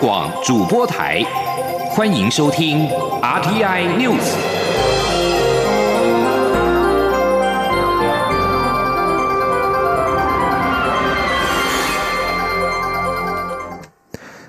广主播台，欢迎收听 RTI News。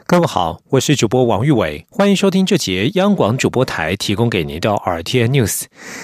各位好，我是主播王玉伟，欢迎收听这节央广主播台提供给您的 RTI News。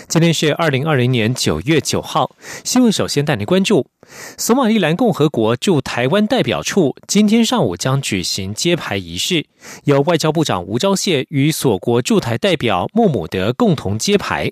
今天是二零二零年九月九号，新闻首先带您关注。索马利兰共和国驻台湾代表处今天上午将举行揭牌仪式，由外交部长吴钊燮与所国驻台代表穆姆德共同揭牌。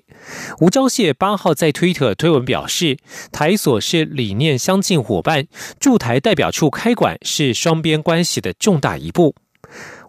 吴钊燮八号在推特推文表示，台所是理念相近伙伴，驻台代表处开馆是双边关系的重大一步。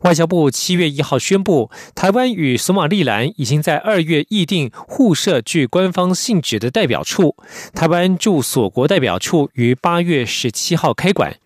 外交部七月一号宣布，台湾与索马利兰已经在二月议定互设具官方性质的代表处。台湾驻所国代表处于八月十七号开馆。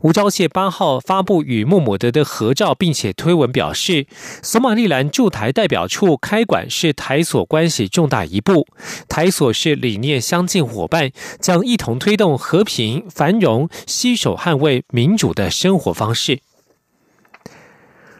吴钊燮八号发布与穆姆德的合照，并且推文表示，索马利兰驻台代表处开馆是台所关系重大一步。台所是理念相近伙伴，将一同推动和平繁荣，携手捍卫民主的生活方式。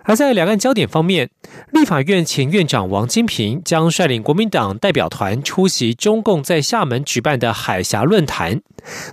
而在两岸焦点方面，立法院前院长王金平将率领国民党代表团出席中共在厦门举办的海峡论坛。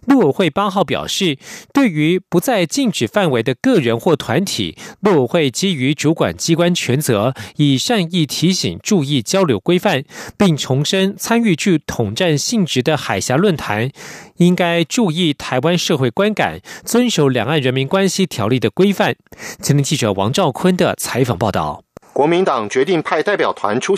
陆委会八号表示，对于不在禁止范围的个人或团体，陆委会基于主管机关权责，以善意提醒注意交流规范，并重申参与具统战性质的海峡论坛，应该注意台湾社会观感，遵守两岸人民关系条例的规范。前天记者王兆坤。的采访报道，国民党决定派代表团出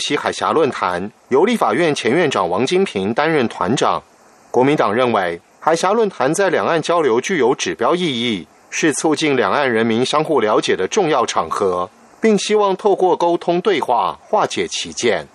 席海峡论坛，由立法院前院长王金平担任团长。国民党认为，海峡论坛在两岸交流具有指标意义，是促进两岸人民相互了解的重要场合，并希望透过沟通对话化解歧见。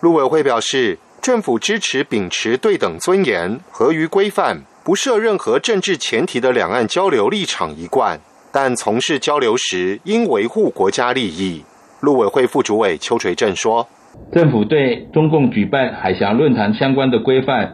陆委会表示，政府支持秉持对等尊严、合于规范、不设任何政治前提的两岸交流立场一贯。但从事交流时，应维护国家利益。陆委会副主委邱垂正说：“政府对中共举办海峡论坛相关的规范，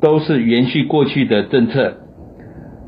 都是延续过去的政策。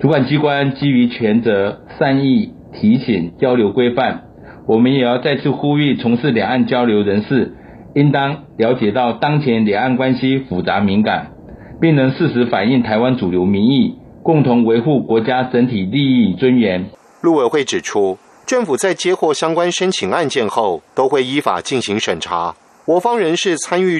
主管机关基于权责，善意提醒交流规范。我们也要再次呼吁，从事两岸交流人士，应当了解到当前两岸关系复杂敏感，并能适时反映台湾主流民意，共同维护国家整体利益尊严。”陆委会指出，政府在接获相关申请案件后，都会依法进行审查。我方人士参与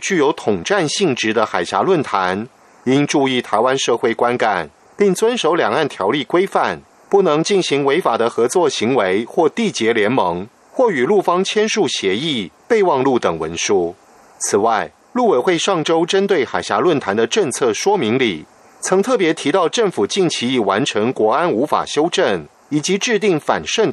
具有统战性质的海峡论坛，应注意台湾社会观感，并遵守两岸条例规范，不能进行违法的合作行为或缔结联盟，或与陆方签署协议、备忘录等文书。此外，陆委会上周针对海峡论坛的政策说明里，曾特别提到，政府近期已完成国安无法修正。以及制定反渗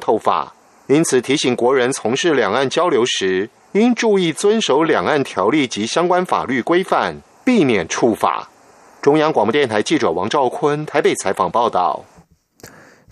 透法，因此提醒国人从事两岸交流时，应注意遵守两岸条例及相关法律规范，避免触法。中央广播电台记者王兆坤台北采访报道。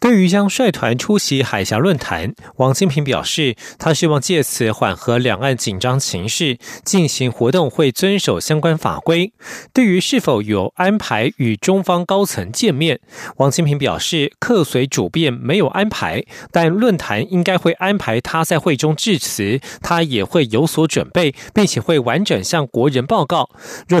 对于将率团出席海峡论坛，王金平表示，他希望借此缓和两岸紧张情势，进行活动会遵守相关法规。对于是否有安排与中方高层见面，王金平表示，客随主便没有安排，但论坛应该会安排他在会中致辞，他也会有所准备，并且会完整向国人报告。若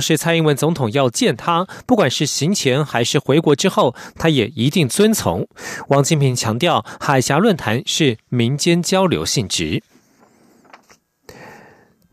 是蔡英文总统要见他，不管是行前还是回国之后，他也一定遵从。王金平强调，海峡论坛是民间交流性质。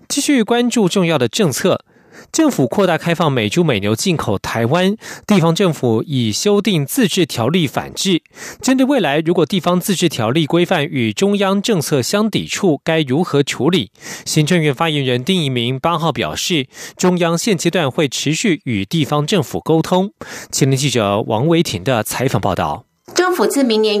继续关注重要的政策，政府扩大开放美猪美牛进口台湾，地方政府已修订自治条例反制。针对未来，如果地方自治条例规范与中央政策相抵触，该如何处理？行政院发言人丁一鸣八号表示，中央现阶段会持续与地方政府沟通。前天记者王维婷的采访报道。政府自明年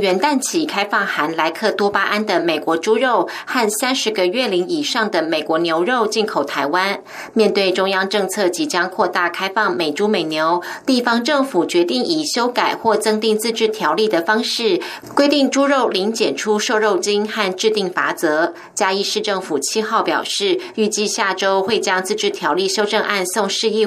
元旦起开放含莱克多巴胺的美国猪肉和三十个月龄以上的美国牛肉进口台湾。面对中央政策即将扩大开放美猪美牛，地方政府决定以修改或增订自治条例的方式，规定猪肉零检出瘦肉精和制定罚则。嘉义市政府七号表示，预计下周会将自治条例修正案送市议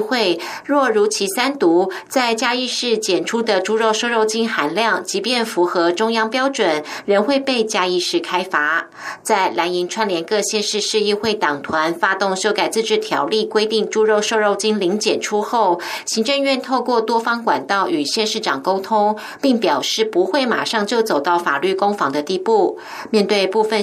会。若如期三读，在嘉义市检出的猪肉瘦肉精含量及即便符合中央标准，仍会被嘉义市开罚。在蓝营串联各县市市议会党团发动修改自治条例，规定猪肉瘦肉精零检出后，行政院透过多方管道与县市长沟通，并表示不会马上就走到法律攻防的地步。面对部分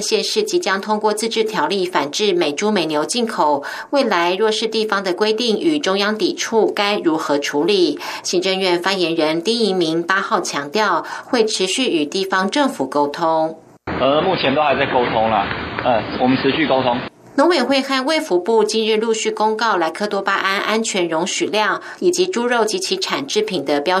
县市即将通过自治条例反制美猪美牛进口，未来若是地方的规定与中央抵触，该如何处理？行政院发言人丁仪明八号强调，会持续与地方政府沟通。呃，目前都还在沟通啦，嗯，我们持续沟通。农委会和卫福部近日陆续公告莱克多巴胺安全容许量以及猪肉及其产制品的标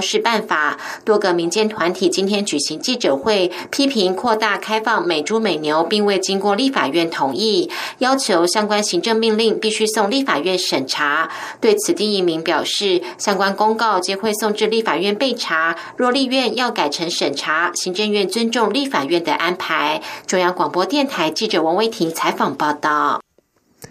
示办法。多个民间团体今天举行记者会，批评扩大开放美猪美牛，并未经过立法院同意，要求相关行政命令必须送立法院审查。对此，第一名表示，相关公告皆会送至立法院备查。若立院要改成审查，行政院尊重立法院的安排。中央广播电台记者王威婷采访报道。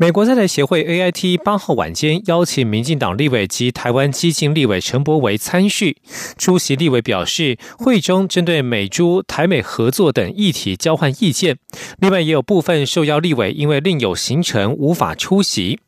美国在台协会 AIT 八号晚间邀请民进党立委及台湾基金立委陈柏维参叙。出席立委表示，会中针对美珠、台美合作等议题交换意见。另外，也有部分受邀立委因为另有行程无法出席。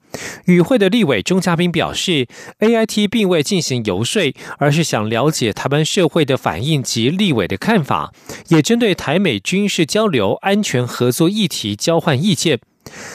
与会的立委钟嘉宾表示，AIT 并未进行游说，而是想了解台湾社会的反应及立委的看法，也针对台美军事交流、安全合作议题交换意见。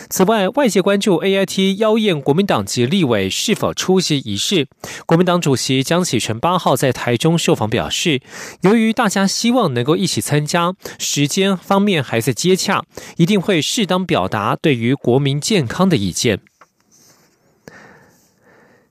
此外，外界关注 A I T 邀宴国民党籍立委是否出席仪式。国民党主席江启臣八号在台中受访表示，由于大家希望能够一起参加，时间方面还在接洽，一定会适当表达对于国民健康的意见。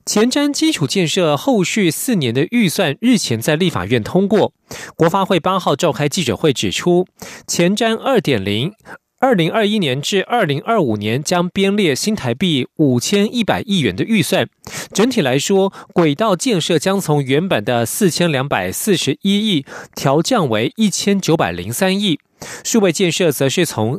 前瞻基础建设后续四年的预算日前在立法院通过，国发会八号召开记者会指出，前瞻二点零。二零二一年至二零二五年将编列新台币五千一百亿元的预算。整体来说，轨道建设将从原本的四千两百四十一亿调降为一千九百零三亿；数位建设则是从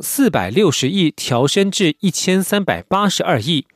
四百六十亿调升至一千三百八十二亿。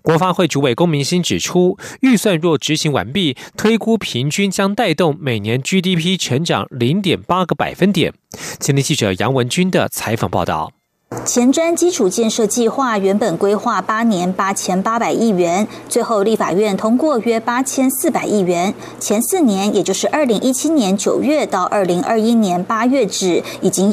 国发会主委龚明鑫指出，预算若执行完毕，推估平均将带动每年 GDP 成长零点八个百分点。前天记者杨文军的采访报道。前瞻基础建设计划原本规划八年八千八百亿元，最后立法院通过约八千四百亿元。前四年，也就是二零一七年九月到二零二一年八月止，已经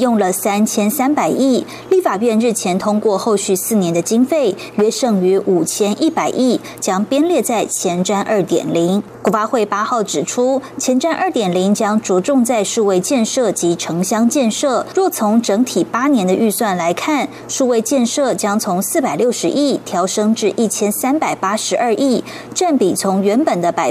用了三千三百亿。立法院日前通过后续四年的经费，约剩余五千一百亿，将编列在前瞻二点零。国发会八号指出，前瞻二点零将着重在数位建设及城乡建设。若从整体八年的预算来看，数位建设将从四百六十亿调升至一千三百八十二亿，占比从原本的百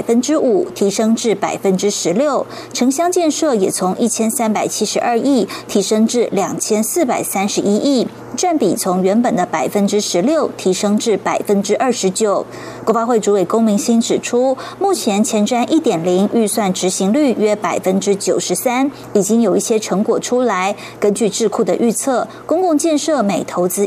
分之五提升至百分之十六。城乡建设也从一千三百七十二亿提升至两千四百三十一亿。占比从原本的百分之十六提升至百分之二十九。国发会主委龚明鑫指出，目前前瞻一点零预算执行率约百分之九十三，已经有一些成果出来。根据智库的预测，公共建设每投资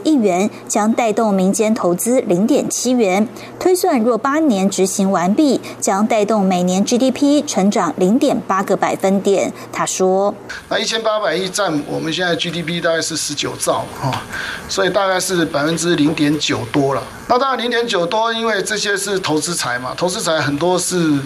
一元，将带动民间投资零点七元。推算若八年执行完毕，将带动每年 GDP 成长零点八个百分点。他说：“那一千八百亿占我们现在 GDP 大概是十九兆啊。”所以大概是百分之零点九多了。那当然零点九多，因为这些是投资财嘛，投资财很多是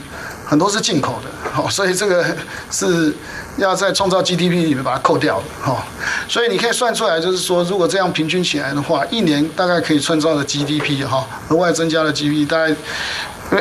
很多是进口的，好，所以这个是要在创造 GDP 里面把它扣掉的，哈。所以你可以算出来，就是说，如果这样平均起来的话，一年大概可以创造的 GDP 哈，额外增加的 GDP 大概。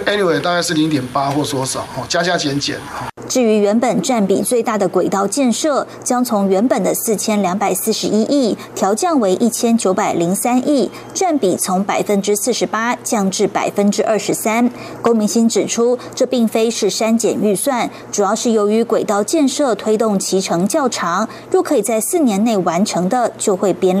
Anyway，大概是零点八或多少，哦，加加减减，哈。至于原本占比最大的轨道建设，将从原本的四千两百四十一亿调降为一千九百零三亿，占比从百分之四十八降至百分之二十三。龚明鑫指出，这并非是删减预算，主要是由于轨道建设推动期程较长，若可以在四年内完成的，就会编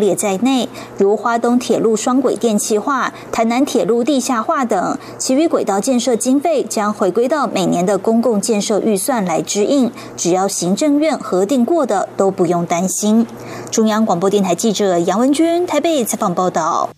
列在内，如花东铁路双轨电气化、台南铁路地下化等。其余轨道建设经费将回归到每年的公共建设预算。来指引，只要行政院核定过的都不用担心。中央广播电台记者杨文君台北采访报道。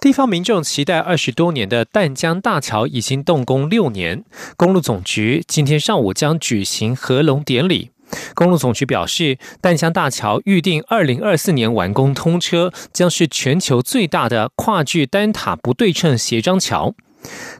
地方民众期待二十多年的淡江大桥已经动工六年，公路总局今天上午将举行合龙典礼。公路总局表示，淡江大桥预定二零二四年完工通车，将是全球最大的跨距单塔不对称斜张桥。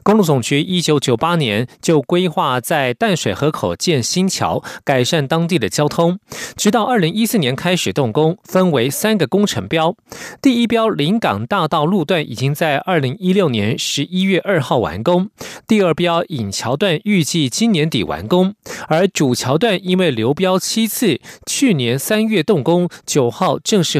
公路总局一九九八年就规划在淡水河口建新桥，改善当地的交通。直到二零一四年开始动工，分为三个工程标。第一标临港大道路段已经在二零一六年十一月二号完工。第二标引桥段预计今年底完工，而主桥段因为流标七次，去年三月动工，九号正式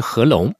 合龙。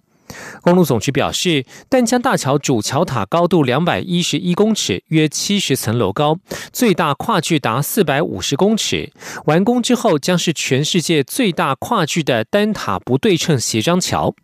公路总局表示，淡江大桥主桥塔高度两百一十一公尺，约七十层楼高，最大跨距达四百五十公尺。完工之后，将是全世界最大跨距的单塔不对称斜张桥。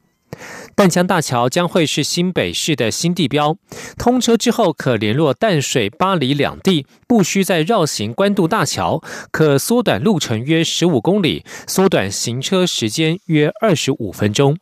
淡江大桥将会是新北市的新地标，通车之后可联络淡水、巴黎两地，不需再绕行关渡大桥，可缩短路程约十五公里，缩短行车时间约二十五分钟。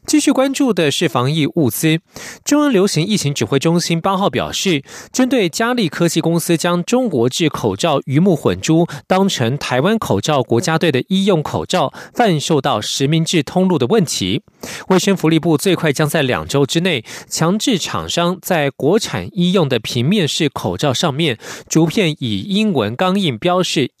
继续关注的是防疫物资。中央流行疫情指挥中心八号表示，针对嘉利科技公司将中国制口罩鱼目混珠当成台湾口罩国家队的医用口罩贩售到实名制通路的问题，卫生福利部最快将在两周之内强制厂商在国产医用的平面式口罩上面逐片以英文钢印标示“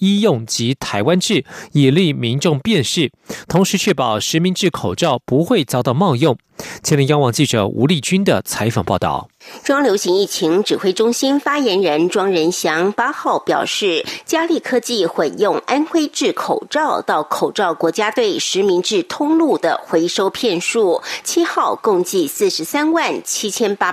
医用及台湾制”，以利民众辨识，同时确保实名制口罩不会遭到。冒用。前天央网记者吴丽君的采访报道。中央流行疫情指挥中心发言人庄仁祥八号表示，嘉利科技混用安徽制口罩到口罩国家队实名制通路的回收片数，七号共计四十三万七千八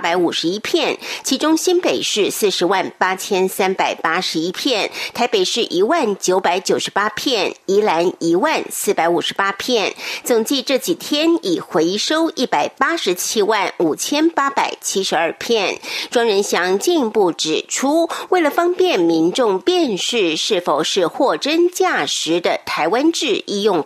百五十一片，其中新北市四十万八千三百八十一片，台北市一万九百九十八片，宜兰一万四百五十八片，总计这几天已回收一百八十七万五千八百七十二片。庄仁祥进一步指出，为了方便民众辨识是否是货真价实的台湾制医用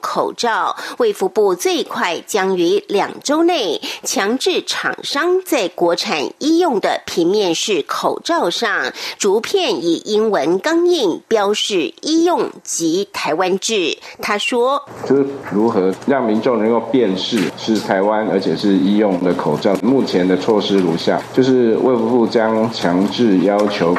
口罩，卫福部最快将于两周内强制厂商在国产医用的平面式口罩上逐片以英文钢印标示医用及台湾制。他说：“就是如何让民众能够辨识是台湾而且是医用的口罩？目前的措施如下，就是。”卫福部将强制要求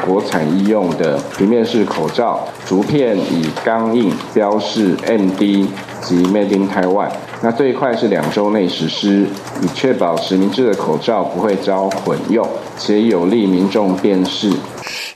国产医用的平面式口罩，竹片以钢印标示 MD 及 Made in Taiwan。那最快是两周内实施，以确保实名制的口罩不会遭混用，且有利民众辨识。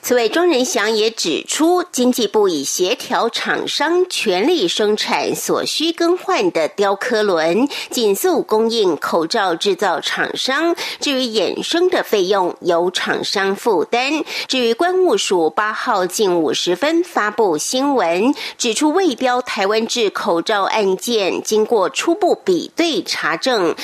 此外，庄仁祥也指出，经济部已协调厂商全力生产所需更换的雕刻轮，紧速供应口罩制造厂商。至于衍生的费用，由厂商负担。至于关务署八号近五十分发布新闻，指出未标台湾制口罩案件，经过初步比对查证，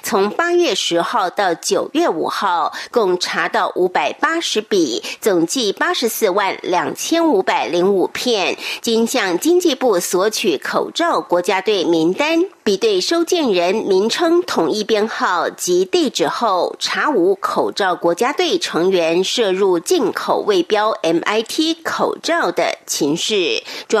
从八月十号到九月五号，共查到到五百八十笔，总计八十。十四万两千五百零五片，经向经济部索取口罩国家队名单，比对收件人名称统一编号及地址后，查无口罩国家队成员涉入进口未标 MIT 口罩的情事。中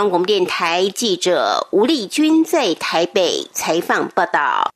央广播电台记者吴丽君在台北采访报道。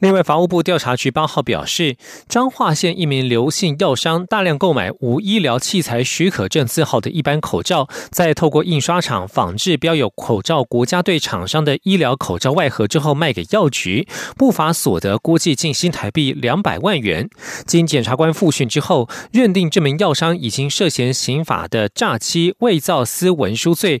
另外，法务部调查局八号表示，彰化县一名刘姓药商大量购买无医疗器材许可证字号的一般口罩，在透过印刷厂仿制标有口罩国家队厂商的医疗口罩外盒之后卖给药局，不法所得估计近新台币两百万元。经检察官复讯之后，认定这名药商已经涉嫌刑法的诈欺、伪造私文书罪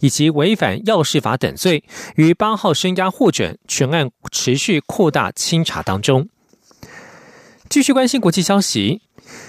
以及违反药事法等罪，于八号声押获准，全案持续扩大清。查当中，继续关心国际消息。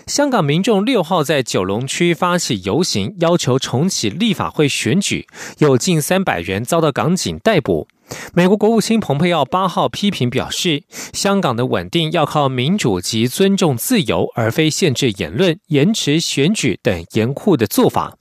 香港民众六号在九龙区发起游行，要求重启立法会选举，有近三百人遭到港警逮捕。美国国务卿蓬佩奥八号批评表示，香港的稳定要靠民主及尊重自由，而非限制言论、延迟选举等严酷的做法。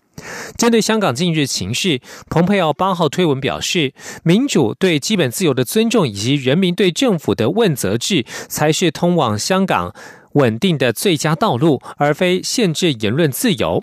针对香港近日情势，蓬佩奥八号推文表示，民主对基本自由的尊重以及人民对政府的问责制，才是通往香港稳定的最佳道路，而非限制言论自由。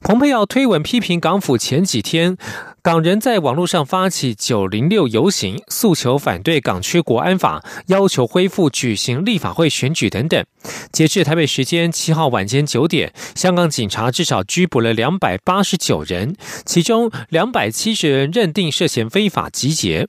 蓬佩奥推文批评港府前几天港人在网络上发起“九零六”游行，诉求反对港区国安法，要求恢复举行立法会选举等等。截至台北时间七号晚间九点，香港警察至少拘捕了两百八十九人，其中两百七十人认定涉嫌非法集结。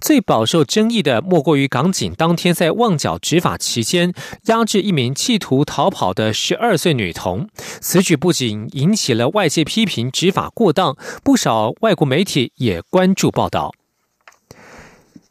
最饱受争议的，莫过于港警当天在旺角执法期间压制一名企图逃跑的十二岁女童。此举不仅引起了外界批评执法过当，不少外国媒体也关注报道。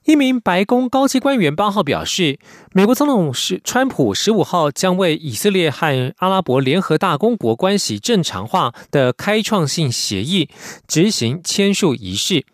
一名白宫高级官员八号表示，美国总统是川普十五号将为以色列和阿拉伯联合大公国关系正常化的开创性协议执行签署仪式。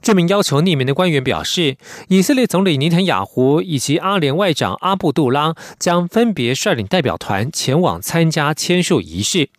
这名要求匿名的官员表示，以色列总理尼坦雅胡以及阿联外长阿布杜拉将分别率领代表团前往参加签署仪式。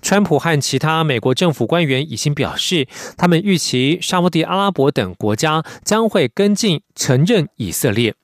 川普和其他美国政府官员已经表示，他们预期沙地阿拉伯等国家将会跟进承认以色列。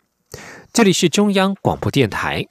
这里是中央广播电台。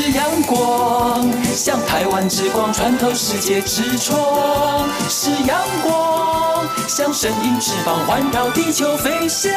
是阳光，像台湾之光穿透世界之窗；是阳光，像神鹰翅膀环绕地球飞翔。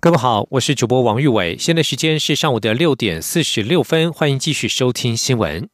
各位好，我是主播王玉伟，现在时间是上午的六点四十六分，欢迎继续收听新闻。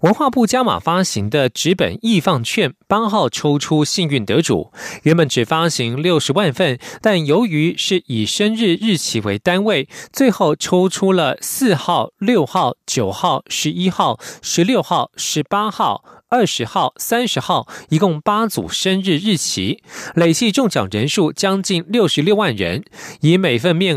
文化部加码发行的纸本易放券，八号抽出幸运得主。原本只发行六十万份，但由于是以生日日期为单位，最后抽出了四号、六号、九号、十一号、十六号、十八号。二十号、三十号，一共八组生日日期，累计中奖人数将近六十六万人。以每份面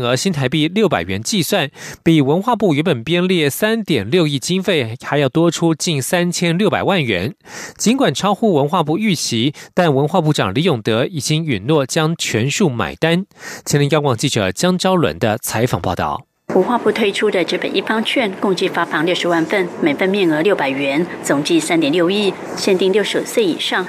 额新台币六百元计算，比文化部原本编列三点六亿经费还要多出近三千六百万元。尽管超乎文化部预期，但文化部长李永德已经允诺将全数买单。前天央广记者江昭伦的采访报道。文化部推出的这本一方券，共计发放六十万份，每份面额六百元，总计三点六亿，限定六十岁以上、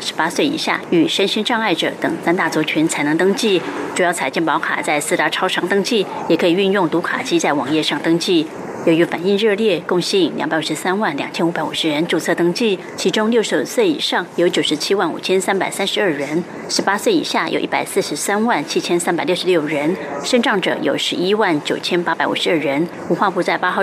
十八岁以下与身心障碍者等三大族群才能登记。主要采健保卡在四大超商登记，也可以运用读卡机在网页上登记。由于反应热烈，共吸引两百五十三万两千五百五十人注册登记，其中六十岁以上有九十七万五千三百三十二人，十八岁以下有一百四十三万七千三百六十六人，身障者有十一万九千八百五十二人。文化部在八号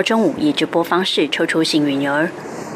中午以直播方式抽出幸运儿。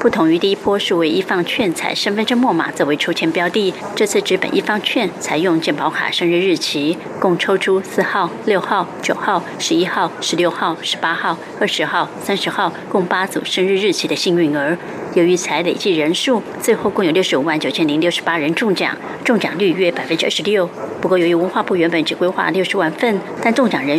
不同于第一波数位一方券采身份证末码作为抽签标的，这次纸本一方券采用健保卡生日日期，共抽出四号、六号、九号、十一号、十六号、十八号、二十号、三十号，共八组生日日期的幸运儿。由于才累计人数，最后共有六十五万九千零六十八人中奖，中奖率约百分之二十六。不过，由于文化部原本只规划六十万份，但中奖人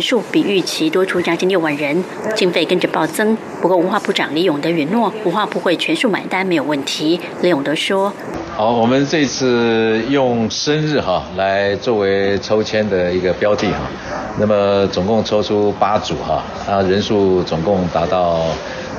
数比预期多出将近六万人，经费跟着暴增。不过，文化部长李永德允诺，文化部会全数买单，没有问题。李永德说：“好，我们这次用生日哈来作为抽签的一个标的哈，那么总共抽出八组哈，啊，人数总共达到。”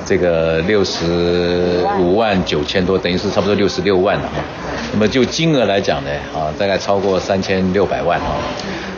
这个六十五万九千多，等于是差不多六十六万了哈。那么就金额来讲呢，啊，大概超过三千六百万哈。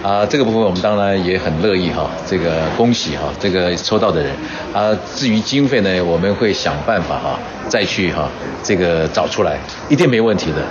啊，这个部分我们当然也很乐意哈。这个恭喜哈，这个抽到的人。啊，至于经费呢，我们会想办法哈，再去哈这个找出来，一定没问题的。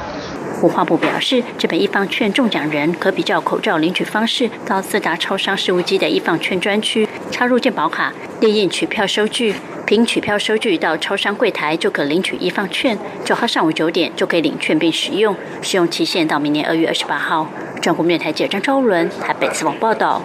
文化部表示，这本一方券中奖人可比较口罩领取方式，到四大超商事务机的一方券专区，插入健保卡，列印取票收据。凭取票收据到超商柜台就可领取一放券，九号上午九点就可以领券并使用，使用期限到明年二月二十八号。中国面台记者张昭伦台北市网报道。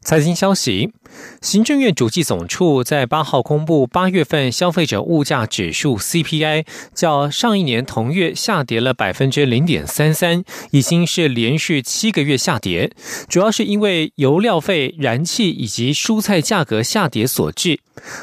财经消息。行政院主计总处在八号公布八月份消费者物价指数 CPI，较上一年同月下跌了百分之零点三三，已经是连续七个月下跌，主要是因为油料费、燃气以及蔬菜价格下跌所致。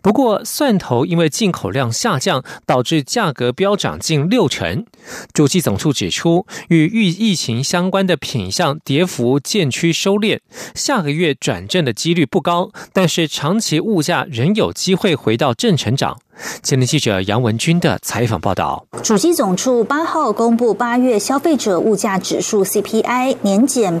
不过，蒜头因为进口量下降，导致价格飙涨近六成。主计总处指出，与疫疫情相关的品项跌幅渐趋收敛，下个月转正的几率不高。但是长期物价仍有机会回到正成长。前天记者杨文军的采访报道：，主机总处八号公布八月消费者物价指数 CPI 年减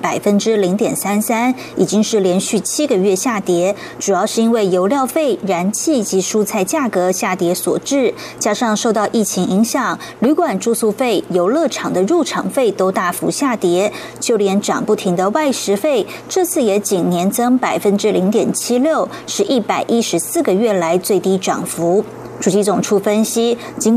百分之零点三三，已经是连续七个月下跌，主要是因为油料费、燃气及蔬菜价格下跌所致，加上受到疫情影响，旅馆住宿费、游乐场的入场费都大幅下跌，就连涨不停的外食费，这次也仅年增百分之零点七六，是一百一十四个月来最低涨幅。主机总处分析，尽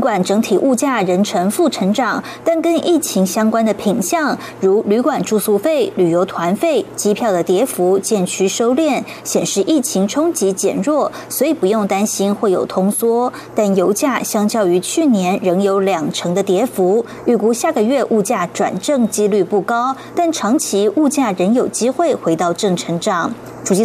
管整体物价仍呈负成长，但跟疫情相关的品项，如旅馆住宿费、旅游团费、机票的跌幅渐趋收敛，显示疫情冲击减弱，所以不用担心会有通缩。但油价相较于去年仍有两成的跌幅，预估下个月物价转正几率不高，但长期物价仍有机会回到正成长。主机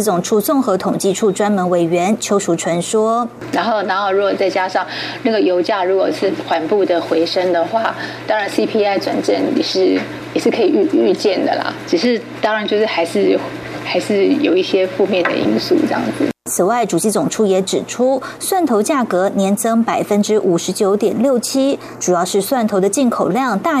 总处综合统计处专门委员邱淑纯说：“然后，然后如果再加上那个油价如果是缓步的回升的话，当然 CPI 转正也是也是可以预预见的啦。只是当然就是还是还是有一些负面的因素这样子。”此外，主机总处也指出，蒜头价格年增百分之五十九点六七，主要是蒜头的进口量大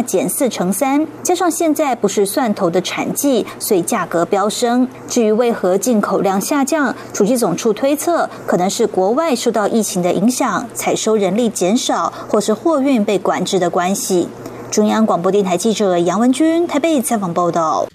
减四成三，加上现在不是蒜头的产季，所以价格飙升。至于为何进口量下降，主机总处推测，可能是国外受到疫情的影响，采收人力减少，或是货运被管制的关系。中央广播电台记者杨文君台北采访报道。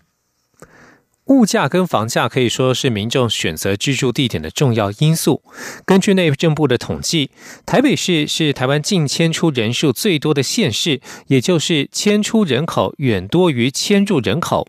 物价跟房价可以说是民众选择居住地点的重要因素。根据内政部的统计，台北市是台湾近迁出人数最多的县市，也就是迁出人口远多于迁入人口。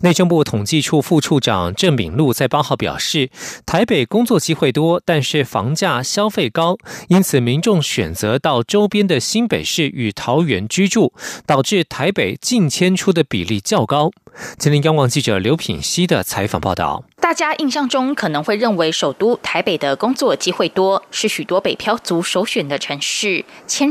内政部统计处副处长郑炳禄在八号表示，台北工作机会多，但是房价消费高，因此民众选择到周边的新北市与桃园居住，导致台北近迁出的比例较高。今天央广记者刘品希的采访报道。大家印象中可能会认为首都台北的工作机会多，是许多北漂族首选的城市，迁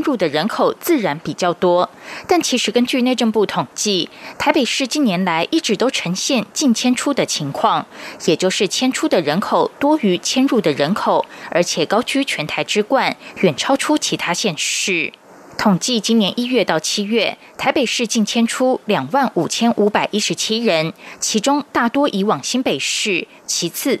入的人口自然比较多。但其实根据内政部统计，台北市近年来一直都呈现净迁出的情况，也就是迁出的人口多于迁入的人口，而且高居全台之冠，远超出其他县市。统计今年一月到七月，台北市近迁出两万五千五百一十七人，其中大多移往新北市，其次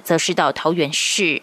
则是到桃园市。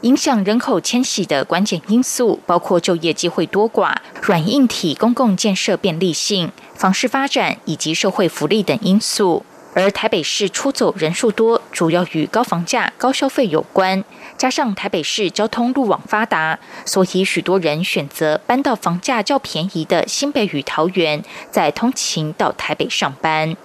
影响人口迁徙的关键因素包括就业机会多寡、软硬体公共建设便利性、房市发展以及社会福利等因素。而台北市出走人数多，主要与高房价、高消费有关。加上台北市交通路网发达，所以许多人选择搬到房价较便宜的新北与桃园，再通勤到台北上班。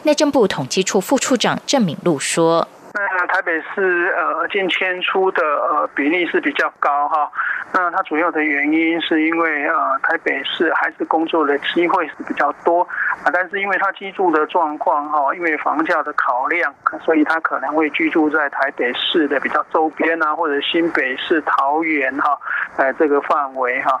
内政部统计处副处长郑敏露说。那台北市呃进迁出的呃比例是比较高哈，那它主要的原因是因为呃台北市还是工作的机会是比较多啊，但是因为它居住的状况哈，因为房价的考量，所以它可能会居住在台北市的比较周边啊，或者新北市、桃园哈，呃这个范围哈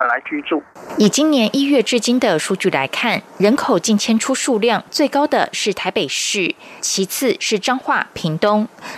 来居住。以今年一月至今的数据来看，人口进迁出数量最高的是台北市，其次是彰化、屏东。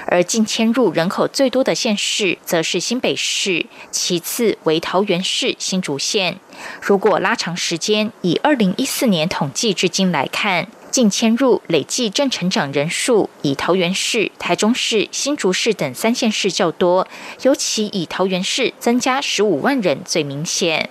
而近迁入人口最多的县市，则是新北市，其次为桃园市、新竹县。如果拉长时间，以二零一四年统计至今来看，近迁入累计正成长人数，以桃园市、台中市、新竹市等三县市较多，尤其以桃园市增加十五万人最明显。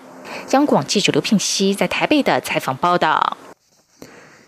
央广记者刘聘熙在台北的采访报道。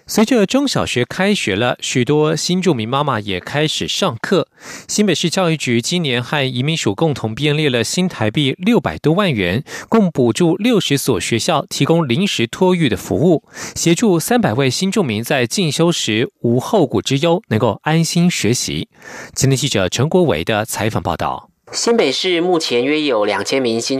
随着中小学开学了，许多新住民妈妈也开始上课。新北市教育局今年和移民署共同编列了新台币六百多万元，共补助六十所学校提供临时托育的服务，协助三百位新住民在进修时无后顾之忧，能够安心学习。今天记者陈国伟的采访报道。新北市目前约有两千名新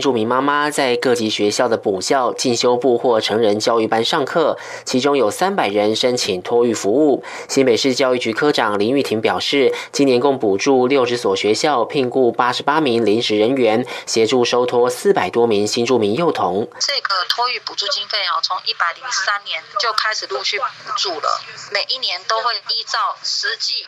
住民妈妈在各级学校的补校、进修部或成人教育班上课，其中有三百人申请托育服务。新北市教育局科长林玉婷表示，今年共补助六十所学校，聘雇八十八名临时人员，协助收托四百多名新住民幼童。这个托育补助经费哦，从一百零三年就开始陆续补助了，每一年都会依照实际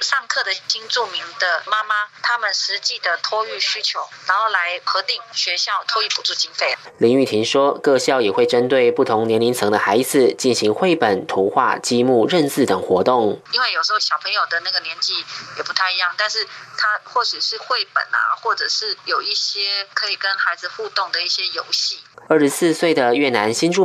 上课的新住民的妈妈，他们实际的托育。需求，然后来核定学校托育补助经费。林玉婷说，各校也会针对不同年龄层的孩子进行绘本、图画、积木、认字等活动。因为有时候小朋友的那个年纪也不太一样，但是他或许是绘本啊，或者是有一些可以跟孩子互动的一些游戏。二十四岁的越南新住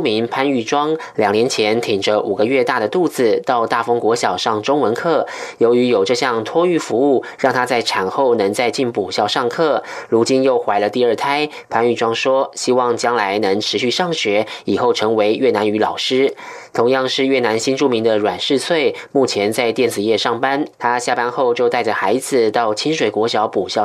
民潘玉庄，两年前挺着五个月大的肚子到大丰国小上中文课，由于有这项托育服务，让他在产后能在进补校上课。如今又怀了第二胎，潘玉庄说：“希望将来能持续上学，以后成为越南语老师。”同样是越南新著名的阮世翠，目前在电子业上班。他下班后就带着孩子到清水国小补校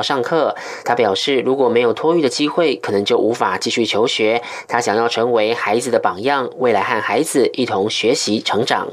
上课。他表示，如果没有托育的机会，可能就无法继续求学。他想要成为孩子的榜样，未来和孩子一同学习成长。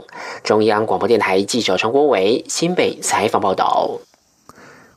中央广播电台记者陈国伟新北采访报道。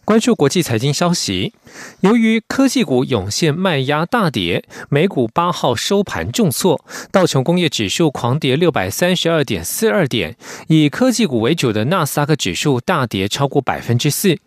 关注国际财经消息，由于科技股涌现卖压大跌，美股八号收盘重挫，道琼工业指数狂跌六百三十二点四二点，以科技股为主的纳斯达克指数大跌超过百分之四。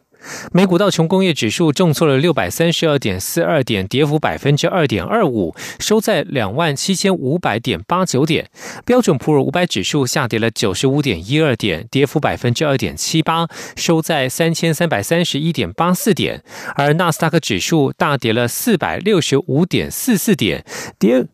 美股道琼工业指数重挫了六百三十二点四二点，跌幅百分之二点二五，收在两万七千五百点八九点。标准普尔五百指数下跌了九十五点一二点，跌幅百分之二点七八，收在三千三百三十一点八四点。而纳斯达克指数大跌了四百六十五点四四点，跌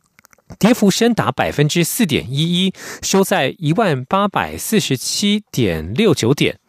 跌幅深达百分之四点一一，收在一万八百四十七点六九点。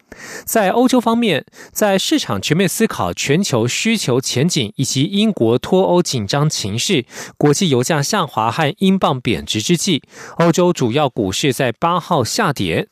在欧洲方面，在市场全面思考全球需求前景以及英国脱欧紧张情势、国际油价下滑和英镑贬值之际，欧洲主要股市在八号下跌。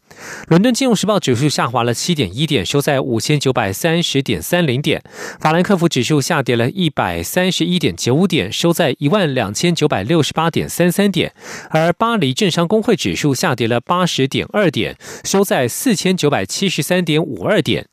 伦敦金融时报指数下滑了七点一点，收在五千九百三十点三零点。法兰克福指数下跌了一百三十一点九五点，收在一万两千九百六十八点三三点。而巴黎政商工会指数下跌了八十点二点，收在四千九百七十三点五二点。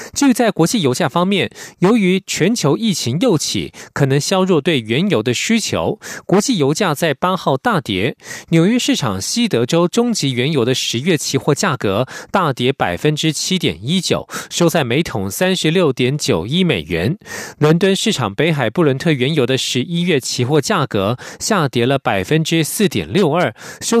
至于在国际油价方面，由于全球疫情又起，可能削弱对原油的需求，国际油价在八号大跌。纽约市场西德州中级原油的十月期货价。格大跌百分之七点一九，收在每桶三十六点九一美元。伦敦市场北海布伦特原油的十一月期货价格下跌了百分之四点六二，收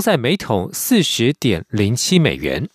在每桶四十点零七美元。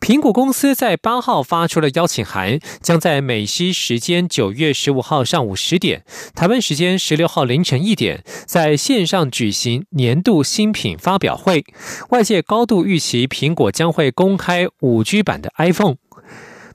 苹果公司在八号发出了邀请函，将在美西时间九月十五号上午十点，台湾时间十六号凌晨一点，在线上举行年度新品发表会。外界高度预期苹果将会公开五 G 版的 iPhone。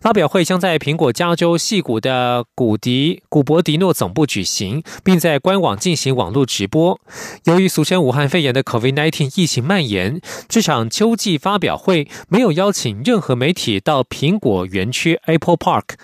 发表会将在苹果加州戏谷的古迪古博迪诺总部举行，并在官网进行网络直播。由于俗称武汉肺炎的 COVID-19 疫情蔓延，这场秋季发表会没有邀请任何媒体到苹果园区 Apple Park。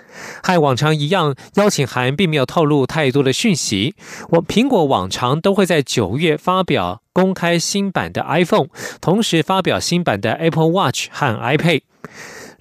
和往常一样，邀请函并没有透露太多的讯息。我苹果往常都会在九月发表公开新版的 iPhone，同时发表新版的 Apple Watch 和 iPad。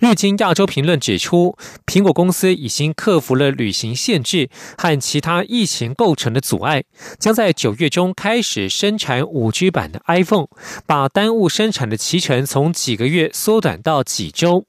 日经亚洲评论指出，苹果公司已经克服了旅行限制和其他疫情构成的阻碍，将在九月中开始生产五 G 版的 iPhone，把耽误生产的期程从几个月缩短到几周。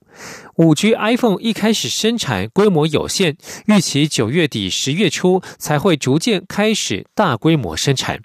五 G iPhone 一开始生产规模有限，预期九月底十月初才会逐渐开始大规模生产。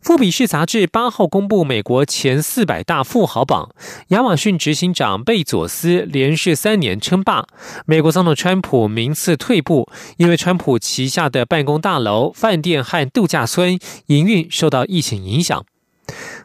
富比士杂志八号公布美国前四百大富豪榜，亚马逊执行长贝佐斯连续三年称霸。美国总统川普名次退步，因为川普旗下的办公大楼、饭店和度假村营运受到疫情影响。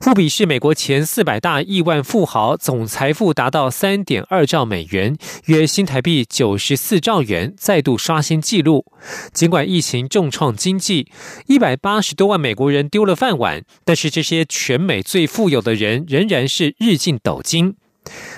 富比是美国前四百大亿万富豪，总财富达到三点二兆美元，约新台币九十四兆元，再度刷新纪录。尽管疫情重创经济，一百八十多万美国人丢了饭碗，但是这些全美最富有的人仍然是日进斗金。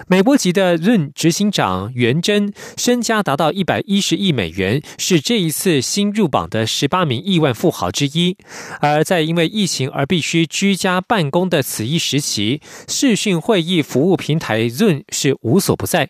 美波集的任执行长袁真身家达到一百一十亿美元，是这一次新入榜的十八名亿万富豪之一。而在因为疫情而必须居家办公的此一时期，视讯会议服务平台任是无所不在。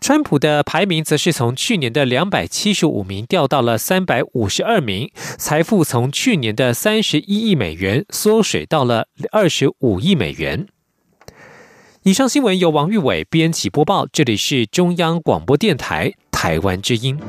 川普的排名则是从去年的两百七十五名掉到了三百五十二名，财富从去年的三十一亿美元缩水到了二十五亿美元。以上新闻由王玉伟编辑播报，这里是中央广播电台台湾之音。